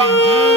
Bye.